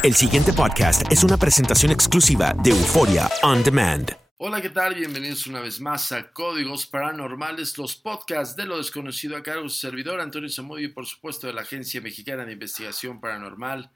El siguiente podcast es una presentación exclusiva de Euforia On Demand. Hola, ¿qué tal? Bienvenidos una vez más a Códigos Paranormales, los podcasts de lo desconocido a cargo de su servidor Antonio Zamudio y por supuesto de la Agencia Mexicana de Investigación Paranormal,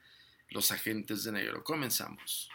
Los Agentes de Negro. Comenzamos.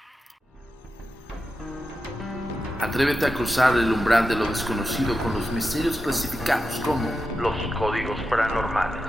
Atrévete a cruzar el umbral de lo desconocido con los misterios clasificados como los códigos paranormales,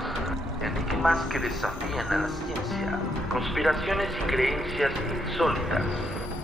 enigmas que desafían a la ciencia, conspiraciones y creencias insólitas,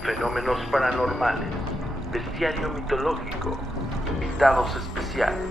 fenómenos paranormales, bestiario mitológico, invitados especiales,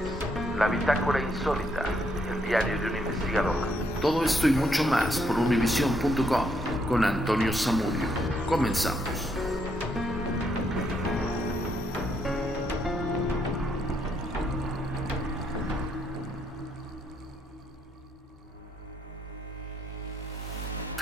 la bitácora insólita, el diario de un investigador. Todo esto y mucho más por univision.com con Antonio Zamudio. Comenzamos.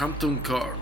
Hampton Court.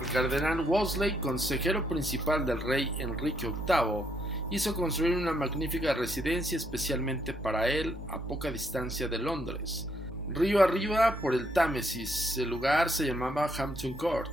El cardenal Wolsey, consejero principal del rey Enrique VIII, hizo construir una magnífica residencia especialmente para él a poca distancia de Londres. Río arriba por el Támesis, el lugar se llamaba Hampton Court.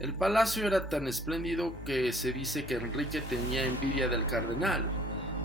El palacio era tan espléndido que se dice que Enrique tenía envidia del cardenal.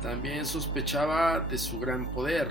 También sospechaba de su gran poder,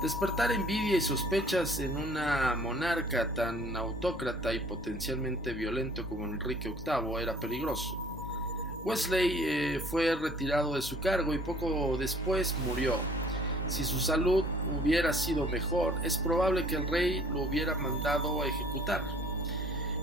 Despertar envidia y sospechas en una monarca tan autócrata y potencialmente violento como Enrique VIII era peligroso. Wesley eh, fue retirado de su cargo y poco después murió. Si su salud hubiera sido mejor, es probable que el rey lo hubiera mandado a ejecutar.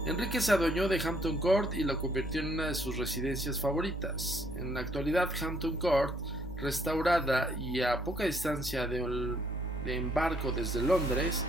Enrique se adueñó de Hampton Court y lo convirtió en una de sus residencias favoritas. En la actualidad, Hampton Court, restaurada y a poca distancia del de embarco desde Londres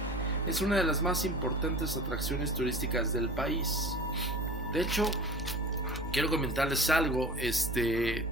es una de las más importantes atracciones turísticas del país. De hecho, quiero comentarles algo, este,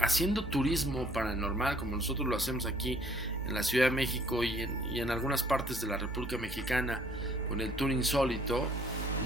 haciendo turismo paranormal como nosotros lo hacemos aquí en la Ciudad de México y en, y en algunas partes de la República Mexicana con el tour insólito,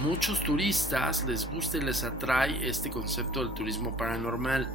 muchos turistas les gusta y les atrae este concepto del turismo paranormal.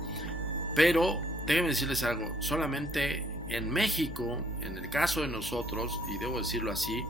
Pero déjenme decirles algo, solamente en México, en el caso de nosotros, y debo decirlo así,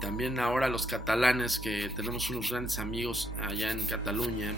también ahora los catalanes, que tenemos unos grandes amigos allá en Cataluña,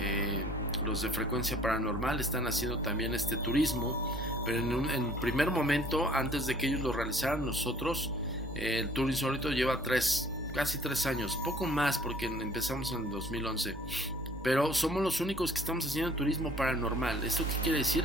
eh, los de frecuencia paranormal, están haciendo también este turismo, pero en un primer momento, antes de que ellos lo realizaran nosotros, eh, el tour insólito lleva tres, casi tres años, poco más porque empezamos en 2011, pero somos los únicos que estamos haciendo turismo paranormal. ¿Esto qué quiere decir?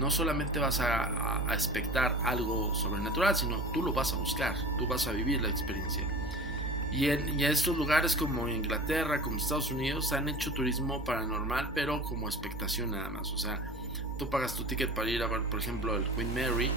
No solamente vas a, a, expectar algo sobrenatural, sino tú lo vas a buscar, tú vas a vivir la experiencia. Y en, estos lugares como Inglaterra, como Estados Unidos, han hecho turismo paranormal, pero como expectación nada más. O sea, tú pagas tu ticket para ir a ver, por ejemplo, el Queen Mary,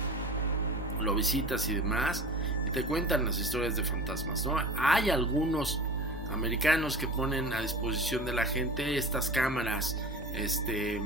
lo visitas y demás, y te cuentan las historias de fantasmas, ¿no? Hay algunos americanos que ponen a disposición de la gente estas cámaras, este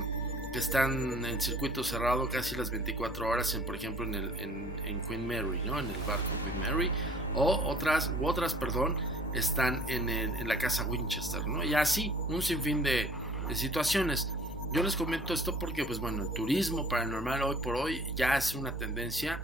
que están en circuito cerrado casi las 24 horas, en, por ejemplo, en, el, en, Queen Mary, ¿no? En el barco Queen Mary, o otras, u otras, perdón, están en, en, la casa Winchester, ¿no? Y así, un sinfín de, de situaciones. Yo les comento esto porque, pues bueno, el turismo paranormal hoy por hoy ya es una tendencia.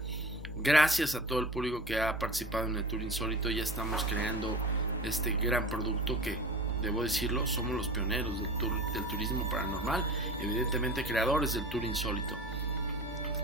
Gracias a todo el público que ha participado en el Tour Insólito, ya estamos creando este gran producto que debo decirlo, somos los pioneros del, turismo paranormal, evidentemente creadores del tour insólito.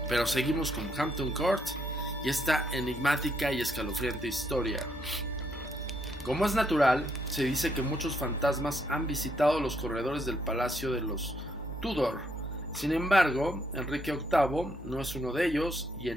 Pero seguimos con Hampton Court y esta enigmática y escalofriante historia. Como es natural, se dice que muchos fantasmas han visitado los corredores del palacio de los Tudor. Sin embargo, Enrique VIII no es uno de ellos y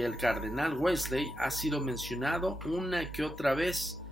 el cardenal Wesley ha sido mencionado una que otra vez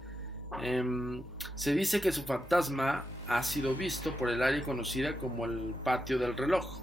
Em, se dice que su fantasma ha sido visto por el área conocida como el patio del reloj,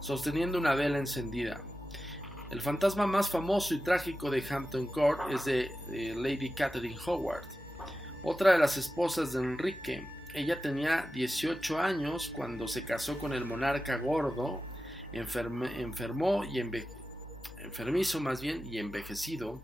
sosteniendo una vela encendida. El fantasma más famoso y trágico de Hampton Court es de, Lady Catherine Howard, otra de las esposas de Enrique. Ella tenía 18 años cuando se casó con el monarca gordo, enfermó y enfermizo más bien y envejecido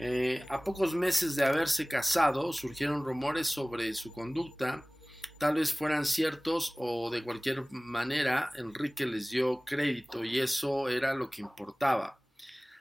eh, a pocos meses de haberse casado surgieron rumores sobre su conducta, tal vez fueran ciertos o de cualquier manera Enrique les dio crédito y eso era lo que importaba.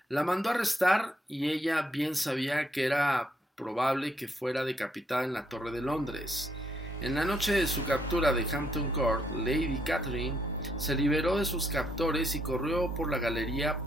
La mandó a arrestar y ella bien sabía que era probable que fuera decapitada en la Torre de Londres. En la noche de su captura de Hampton Court, Lady Catherine se liberó de sus captores y corrió por la galería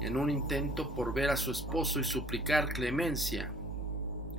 en un intento por ver a su esposo y suplicar clemencia.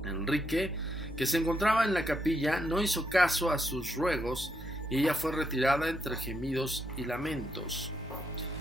Enrique, que se encontraba en la capilla, no hizo caso a sus ruegos y ella fue retirada entre gemidos y lamentos.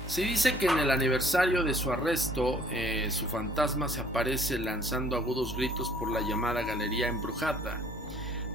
Se dice que en el aniversario de su arresto, eh, su fantasma se aparece lanzando agudos gritos por la llamada galería embrujada.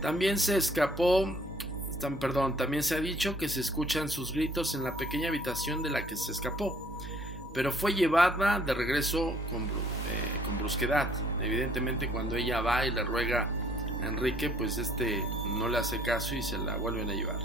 También se escapó, perdón, también se ha dicho que se escuchan sus gritos en la pequeña habitación de la que se escapó, pero fue llevada de regreso con, eh, con brusquedad. Evidentemente cuando ella va y le ruega a Enrique, pues este no le hace caso y se la vuelven a llevar.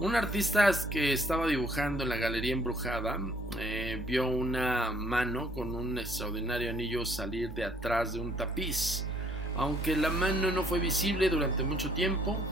Un artista que estaba dibujando en la galería embrujada eh, vio una mano con un extraordinario anillo salir de atrás de un tapiz. Aunque la mano no fue visible durante mucho tiempo,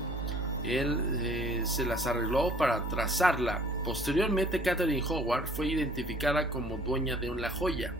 él eh, se las arregló para trazarla. Posteriormente, Catherine Howard fue identificada como dueña de la joya.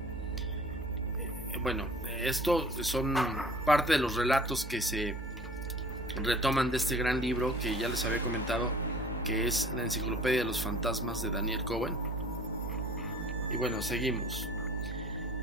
Eh, bueno, estos son parte de los relatos que se retoman de este gran libro que ya les había comentado que es la Enciclopedia de los Fantasmas de Daniel Cohen. Y bueno, seguimos.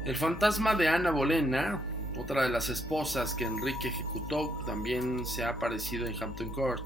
El fantasma de Ana Bolena, otra de las esposas que Enrique ejecutó, también se ha aparecido en Hampton Court.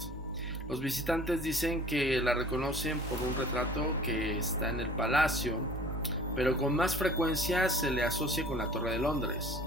Los visitantes dicen que la reconocen por un retrato que está en el palacio, pero con más frecuencia se le asocia con la Torre de Londres.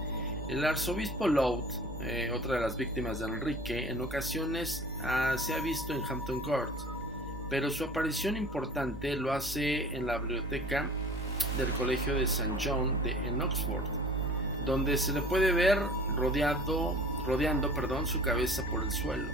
El arzobispo Loud, eh, otra de las víctimas de Enrique, en ocasiones ah, se ha visto en Hampton Court pero su aparición importante lo hace en la biblioteca del Colegio de St. John de, en Oxford, donde se le puede ver rodeando perdón, su cabeza por el suelo.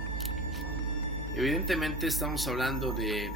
Evidentemente estamos hablando de,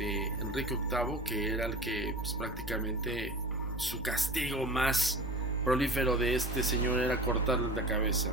Enrique VIII, que era el que pues, prácticamente su castigo más prolífero de este señor era cortarle la cabeza.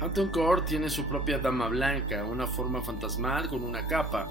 Hampton Court tiene su propia dama blanca, una forma fantasmal con una capa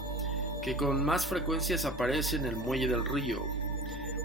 que con más frecuencias aparece en el muelle del río.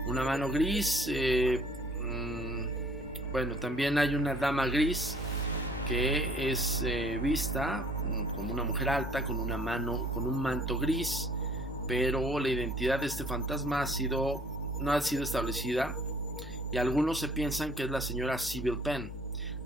Una mano gris, eh, mm, bueno, también hay una dama gris que es eh, vista como una mujer alta con una mano, con un manto gris, pero la identidad de este fantasma ha sido, no ha sido establecida y algunos se piensan que es la señora Sybil Penn,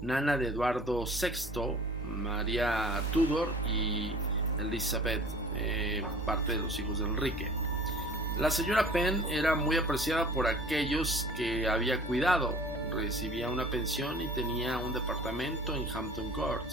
nana de Eduardo VI, María Tudor y Elizabeth eh, parte de los hijos de Enrique. La señora Penn era muy apreciada por aquellos que había cuidado. Recibía una pensión y tenía un departamento en Hampton Court.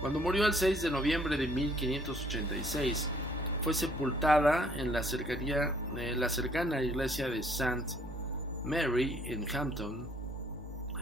Cuando murió el 6 de noviembre de 1586, fue sepultada en la, cercanía, la cercana iglesia de St. Mary en Hampton.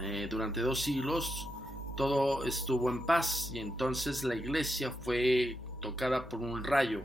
Eh, durante dos siglos todo estuvo en paz y entonces la iglesia fue tocada por un rayo.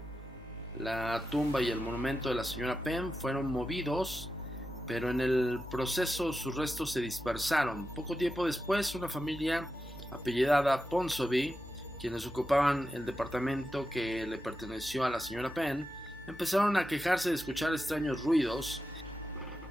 La tumba y el monumento de la señora Penn fueron movidos, pero en el proceso sus restos se dispersaron. Poco tiempo después, una familia apellidada Ponsonby, quienes ocupaban el departamento que le perteneció a la señora Penn, empezaron a quejarse de escuchar extraños ruidos.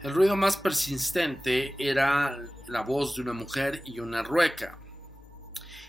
El ruido más persistente era la voz de una mujer y una rueca.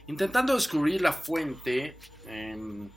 Intentando descubrir la fuente, em,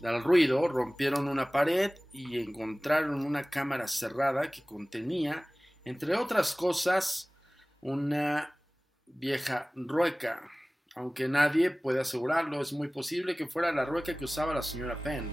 del ruido, rompieron una pared y encontraron una cámara cerrada que contenía, entre otras cosas, una vieja rueca. Aunque nadie puede asegurarlo, es muy posible que fuera la rueca que usaba la señora Penn.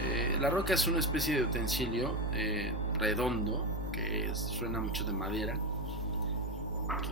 Eh, la rueca es una especie de utensilio eh, redondo que suena mucho de madera,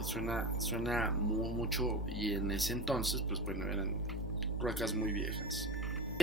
suena, suena mucho y en ese entonces, pues bueno, eran ruecas muy viejas.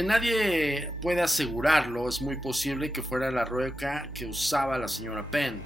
Nadie puede asegurarlo, es muy posible que fuera la rueca que usaba la señora Penn.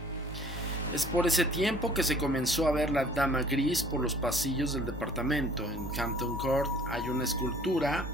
Es por ese tiempo que se comenzó a ver la dama gris por los pasillos del departamento. En Hampton Court hay una escultura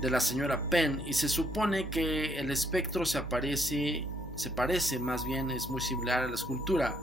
de la señora Penn y se supone que el espectro se aparece, se parece más bien, es muy similar a la escultura.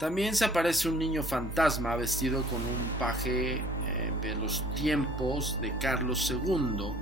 También se aparece un niño fantasma vestido con un paje eh, de los tiempos de Carlos II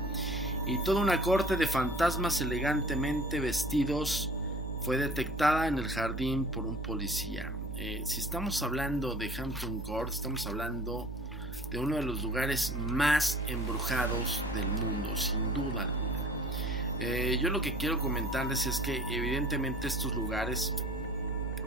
y toda una corte de fantasmas elegantemente vestidos fue detectada en el jardín por un policía. Eh, si estamos hablando de Hampton Court, estamos hablando de uno de los lugares más embrujados del mundo, sin duda alguna. Eh, yo lo que quiero comentarles es que evidentemente estos lugares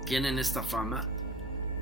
tienen esta fama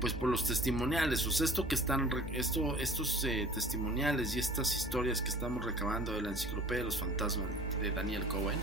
pues por los testimoniales, o sea, esto que están, esto, estos eh, testimoniales y estas historias que estamos recabando de la enciclopedia de los fantasmas de Daniel Cohen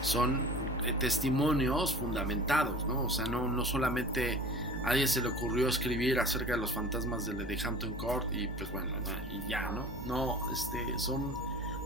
son eh, testimonios fundamentados, ¿no? O sea, no, no solamente a alguien se le ocurrió escribir acerca de los fantasmas de, Hampton Court y pues bueno, y ya, ¿no? No, este, son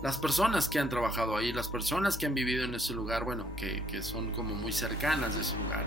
las personas que han trabajado ahí, las personas que han vivido en ese lugar, bueno, que, que son como muy cercanas de ese lugar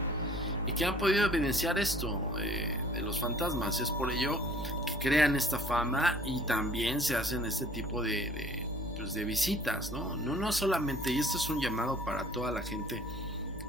y que han podido evidenciar esto eh, de los fantasmas. Es por ello que crean esta fama y también se hacen este tipo de, de, pues visitas, ¿no? ¿no? No solamente, y esto es un llamado para toda la gente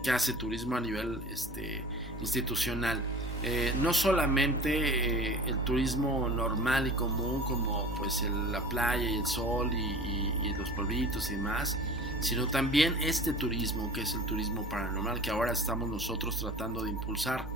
que hace turismo a nivel este, institucional. Eh, no solamente eh, el turismo normal y común como pues el, la playa y el sol y los pueblitos y demás, sino también este turismo que es el turismo paranormal que ahora estamos nosotros tratando de impulsar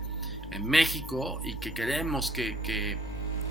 en México y que queremos que, que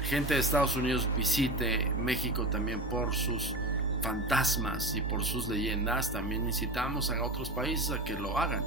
gente de Estados Unidos visite México también por sus fantasmas y por sus leyendas, también incitamos a otros países a que lo hagan.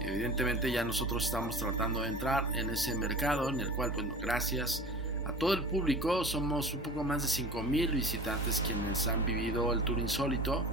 Evidentemente ya nosotros estamos tratando de entrar en ese mercado en el cual, bueno, gracias a todo el público, somos un poco más de 5.000 visitantes quienes han vivido el tour insólito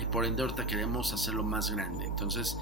y por ende ahorita queremos hacerlo más grande. Entonces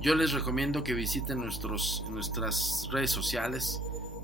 yo les recomiendo que visiten nuestros, nuestras redes sociales.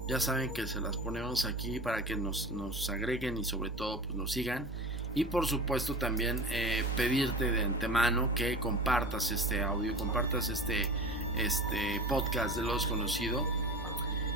Ya saben que se las ponemos aquí para que nos, nos agreguen y sobre todo pues, nos sigan. Y por supuesto también eh, pedirte de antemano que compartas este audio, compartas este, este podcast de lo desconocido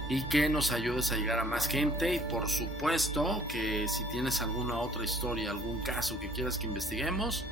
y que nos ayudes a llegar a más gente y por supuesto que si tienes alguna otra historia, algún caso que quieras que investiguemos,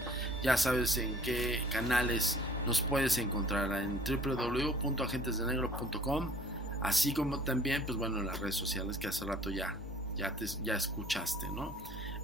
ya sabes en qué canales nos puedes encontrar en www.agentesdenegro.com así como también pues bueno en las redes sociales que hace rato ya ya, te, ya escuchaste, ¿no?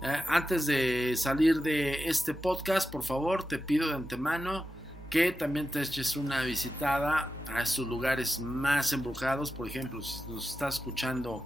Eh, antes de salir de este podcast, por favor, te pido de antemano que también te eches una visitada a estos lugares más embrujados. Por ejemplo, si nos estás escuchando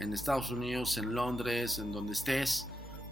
en Estados Unidos, en Londres, en donde estés,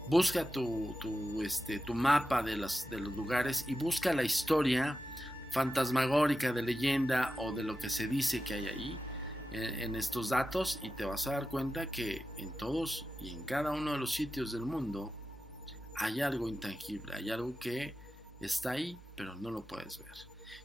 busca tu, tu, este, tu mapa de, las, de los lugares y busca la historia fantasmagórica de leyenda o de lo que se dice que hay ahí en, en estos datos y te vas a dar cuenta que en todos y en cada uno de los sitios del mundo hay algo intangible, hay algo que está ahí, pero no lo puedes ver.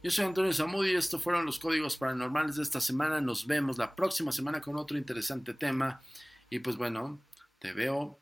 Yo soy Antonio Zamudio y estos fueron los códigos paranormales de esta semana. Nos vemos la próxima semana con otro interesante tema. Y pues bueno, te veo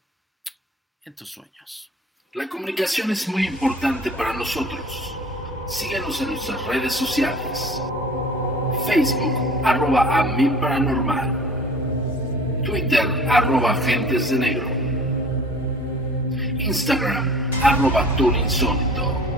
en tus sueños. La comunicación es muy importante para nosotros. Síguenos en nuestras redes sociales. Facebook, arroba a mi paranormal. Twitter, arroba agentes de negro. Instagram, arroba insólito